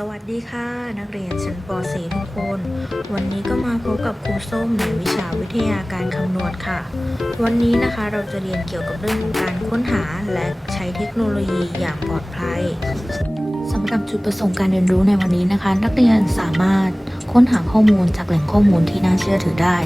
สวัสดีค่ะ นักเรียนชั้นป .4 ทุกคน วันนี้ก็มาพบกับครูส้มในวิชาวิทยาการคำนวณค่ะ วันนี้นะคะเราจะเรียนเกี่ยวกับเรื่องของการค้นหาและใช้เทคโนโลยีอย่างปลอดภัยสำหรับจุดประสงค์การเรียนรู้ในวันนี้นะคะ นักเรียนสามารถค้นหาข้อมูลจากแหล่งข้อมูลที่น่าเชื่อถือได้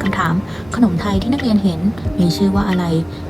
คำถามขนมไทยที่นักเรียนเห็นมีชื่อว่าอะไร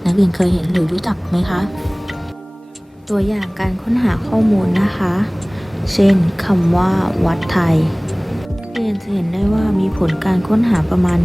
นักเรียนเคยเห็นหรือรู้จักไหมคะ ตัวอย่างการค้นหาข้อมูลนะคะ เช่นคำว่า วัดไทยเรียนจะเห็นได้ว่ามีผลการค้นหาประมาณ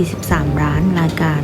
143 ล้านรายการ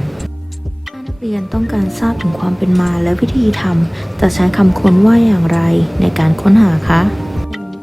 ถ้านักเรียนต้องการทราบถึงความเป็นมาและวิธีทำจะใช้คำค้นว่าอย่างไรในการค้นหาคะ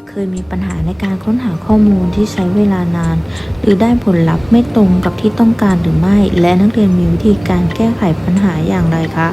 เคยมีปัญหาในการค้นหาข้อมูลที่ใช้เวลานาน หรือได้ผลลัพธ์ไม่ตรงกับที่ต้องการหรือไม่ และนักเรียนมีวิธีการแก้ไขปัญหาอย่างไรคะ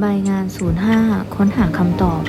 ใบงาน 05 ค้นหาคำตอบ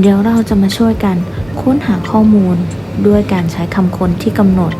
เดี๋ยวเราจะมาช่วยกันค้นหาข้อมูล ด้วยการใช้คำค้นที่กำหนด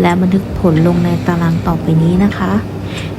และบันทึกผลลงในตารางต่อไปนี้นะคะ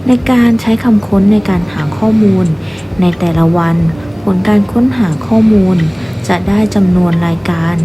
ในการใช้คำค้นในการหาข้อมูล ในแต่ละวัน ผลการค้นหาข้อมูล จะได้จำนวนรายการ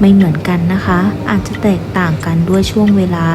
ไม่เหมือนกันนะคะ อาจจะแตกต่างกันด้วยช่วงเวลา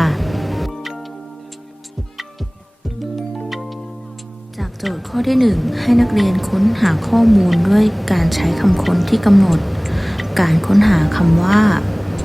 จากโจทย์ข้อที่ 1 ให้นักเรียนค้นหาข้อมูลด้วยการใช้คำค้นที่กำหนด การค้นหาคำว่า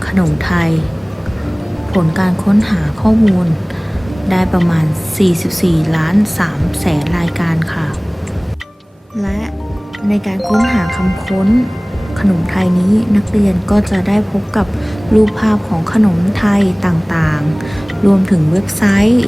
ขนมไทย ผลการค้นหาข้อมูล ได้ประมาณ 44 ล้าน3แสนรายการค่ะ และในการค้นหาคำค้น ขนมไทยนี้นักเรียนก็จะได้พบกับรูปภาพของขนมไทยต่างๆ รวมถึงเว็บไซต์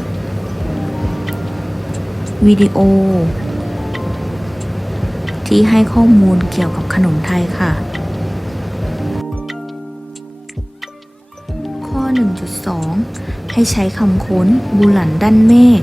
วิดีโอ ที่ให้ข้อมูลเกี่ยวกับขนมไทยค่ะ ข้อ 1.2 ให้ใช้คำค้นบุหลันด้านเมฆ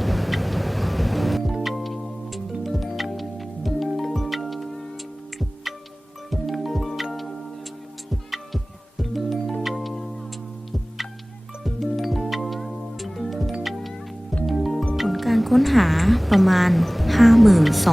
ค้นหาประมาณ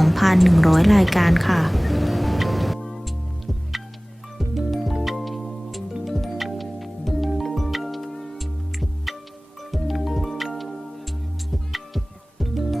52,100 รายการค่ะ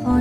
ข้อ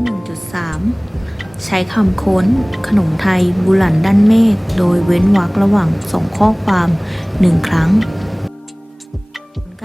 1.3 ใช้คำค้นขนมไทยบุหลันด้านเมฆโดยเว้นวรรคระหว่างส่งข้อความ1ครั้ง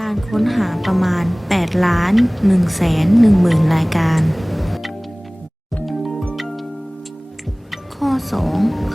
การค้นหาประมาณ 8 ล้าน 1 แสน 1 หมื่นรายการ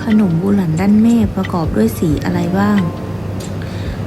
ขนมบุหลันด้านเมฆประกอบด้วยสีอะไรบ้าง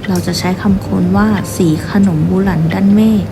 เราจะใช้คำค้นว่า สีขนมบุหลันด้านเมฆ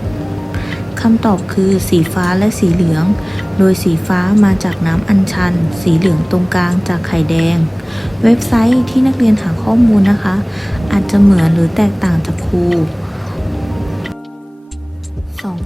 คำตอบคือสีฟ้าและสีเหลือง โดยสีฟ้ามาจากน้ำอัญชัน สีเหลืองตรงกลางจากไข่แดง เว็บไซต์ที่นักเรียนหาข้อมูลนะคะ อาจจะเหมือนหรือแตกต่างจากครู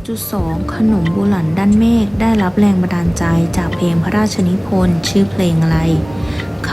2.2 ขนมบุหลันด้านเมฆได้รับแรงบันดาลใจจากเพลงพระราชนิพนธ์ชื่อเพลงอะไร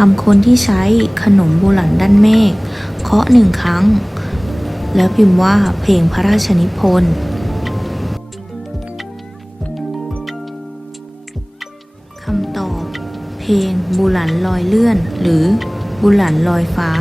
คำค้นที่ใช้ขนมโบุหลันด้านเมฆเคาะหนึ่งครั้ง แล้วพิมพ์ว่าเพลงพระราชนิพนธ์คำตอบ เพลงบุหลันลอยเลื่อน หรือบุหลันลอยฟ้า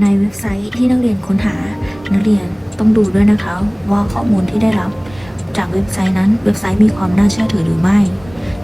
ในเว็บไซต์ที่นักเรียนค้นหานักเรียนต้องดูด้วยนะคะว่าข้อมูลที่ได้รับ จากเว็บไซต์นั้นเว็บไซต์มีความน่าเชื่อถือหรือไม่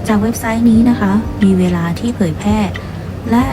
จากเว็บไซต์นี้นะคะ มีเวลาที่เผยแพร่ และ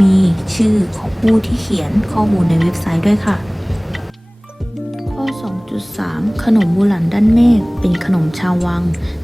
มีชื่อของผู้ที่เขียนข้อมูลในเว็บไซต์ด้วยค่ะ ข้อ 2.3 ขนมบุหลันด้านเมฆเป็นขนมชาววัง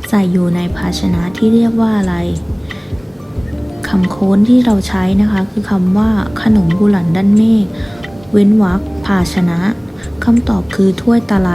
ใส่อยู่ในภาชนะที่เรียกว่าอะไรคำโค้นที่เราใช้นะคะ คือคำว่าขนมบุหลันด้านเมฆเว้นวรรคภาชนะคำตอบคือถ้วยตะไล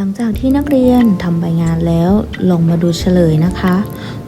หลังจากที่นักเรียนทำใบงานแล้วลองมาดูเฉลยนะคะ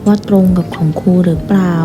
ว่าตรงกับของครูหรือเปล่า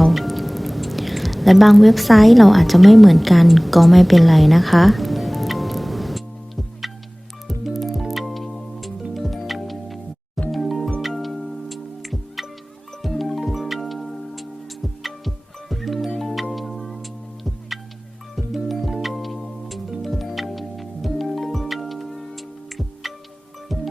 และบางเว็บไซต์เราอาจจะไม่เหมือนกันก็ไม่เป็นไรนะคะ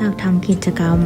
จากทำกิจกรรม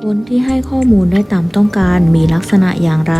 คนที่ให้ข้อมูลได้ตามต้องการมีลักษณะอย่างไร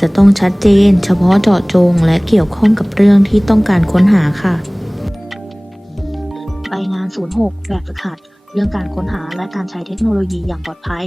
จะต้องชัดเจน เฉพาะเจาะจง และเกี่ยวข้องกับเรื่องที่ต้องการค้นหาค่ะ ใบงาน 06 แบบฝึกหัด เรื่องการค้นหาและการใช้เทคโนโลยีอย่างปลอดภัย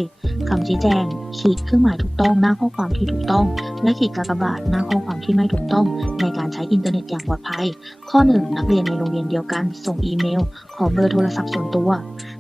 คำชี้แจง ขีดเครื่องหมายถูกต้องหน้าข้อความที่ถูกต้อง และขีดกากบาทหน้าข้อความที่ไม่ถูกต้อง ในการใช้อินเทอร์เน็ตอย่างปลอดภัย ข้อ 1 นักเรียนในโรงเรียนเดียวกัน ส่งอีเมล ขอเบอร์โทรศัพท์ส่วนตัว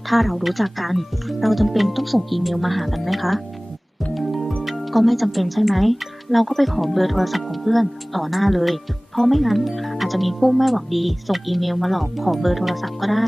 ถ้าเรารู้จักกัน เราจำเป็นต้องส่งอีเมลมาหากันไหมคะ ก็ไม่จำเป็นใช่ไหมเราก็ไปขอเบอร์โทรศัพท์ของเพื่อนต่อหน้าเลย เพราะไม่งั้นอาจจะมีผู้ไม่หวังดี ส่งอีเมลมาหลอกขอเบอร์โทรศัพท์ก็ได้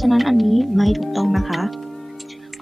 ฉะนั้นอันนี้ไม่ถูกต้องนะคะ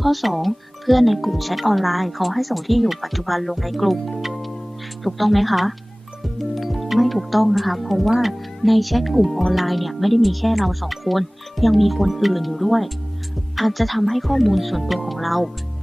ข้อ 2 เพื่อนในกลุ่มแชทออนไลน์เขาให้ส่งที่อยู่ปัจจุบันลงในกลุ่ม ถูกต้องไหมคะ ไม่ถูกต้องนะคะ เพราะว่าในแชทกลุ่มออนไลน์เนี่ยไม่ได้มีแค่เราสองคน ยังมีคนอื่นอยู่ด้วย อาจจะทำให้ข้อมูลส่วนตัวของเรา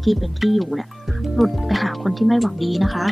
ที่เป็นที่อยู่เนี่ยหลุดไปหาคนที่ไม่หวังดีนะคะ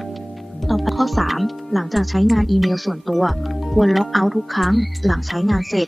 ต่อไปข้อ 3 หลังจากใช้งานอีเมลส่วนตัว ควรล็อกเอาท์ทุกครั้ง หลังใช้งานเสร็จ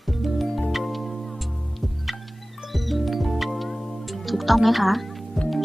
ต้องไหมคะ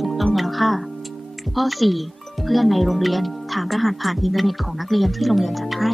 ถูกต้องแล้วค่ะ ข้อ 4 เพื่อนในโรงเรียนถามรหัสผ่านอินเทอร์เน็ตของนักเรียนที่โรงเรียนจัดให้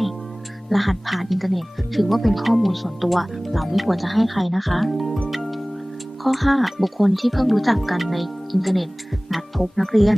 รหัสผ่านอินเทอร์เน็ต ถือว่าเป็นข้อมูลส่วนตัว เราไม่ควรจะให้ใครนะคะ ข้อ 5 บุคคลที่เพิ่งรู้จักกันในอินเทอร์เน็ต นัดพบนักเรียน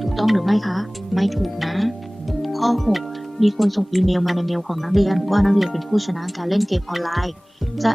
ถูกต้องหรือไม่คะ ไม่ถูกนะ ข้อ 6 มีคนส่งอีเมลมาในเมลของนักเรียน ว่านักเรียนเป็นผู้ชนะการเล่นเกมออนไลน์ จะ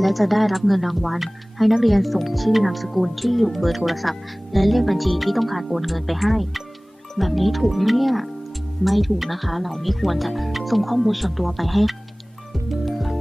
และจะได้รับเงินรางวัล ให้นักเรียนส่งชื่อนามสกุลที่อยู่เบอร์โทรศัพท์ และเลขบัญชีที่ต้องการโอนเงินไปให้ แบบนี้ถูกไหมเนี่ย ไม่ถูกนะคะ เราไม่ควรจะส่งข้อมูลส่วนตัวไปให้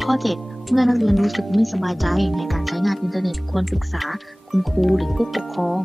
ข้อ 7 เมื่อนักเรียนรู้สึกไม่สบายใจในการใช้งานอินเทอร์เน็ตควรปรึกษาคุณครูหรือผู้ปกครอง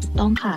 ถูกต้องค่ะ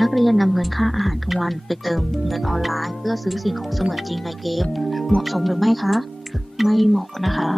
นักเรียนนำเงินค่าอาหารกลางวัน ไปเติมเงินออนไลน์ เพื่อซื้อสิ่งของเสมือนจริงในเกม เหมาะสมหรือไม่คะ ไม่เหมาะนะคะ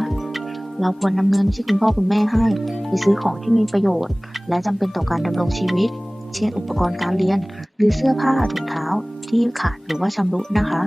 เราควรนำเงินที่คุณพ่อคุณแม่ให้ ไปซื้อของที่มีประโยชน์ และจำเป็นต่อการดำรงชีวิต เช่น อุปกรณ์การเรียน หรือเสื้อผ้าถุงเท้าที่ขาดหรือว่าชำรุดนะคะ